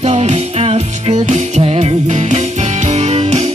don't outskirts of town.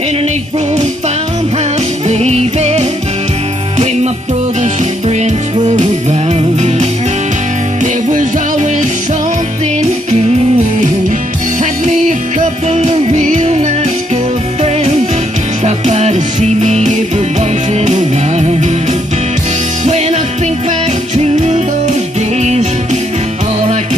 In an April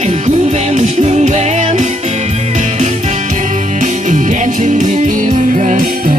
and grooving was grooving, and dancing with everything.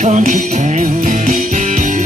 country town.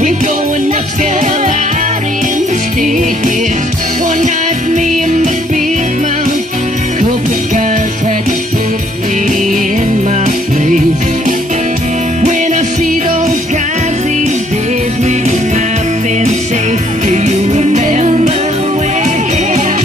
We're going upstairs out in the stairs. One night, me and my big mom, couple guys had to put me in my place. When I see those guys these days, we can laugh and say, Do you remember where?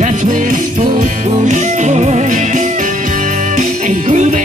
That's where it's full, full, full, and groovy.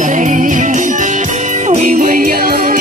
thing. We were young.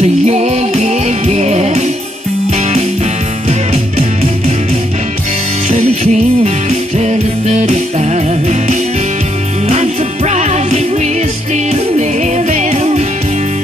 So yeah, yeah, yeah. Seventeen to thirty-five. And I'm surprised that we're still living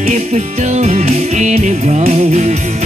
if we've done any wrong.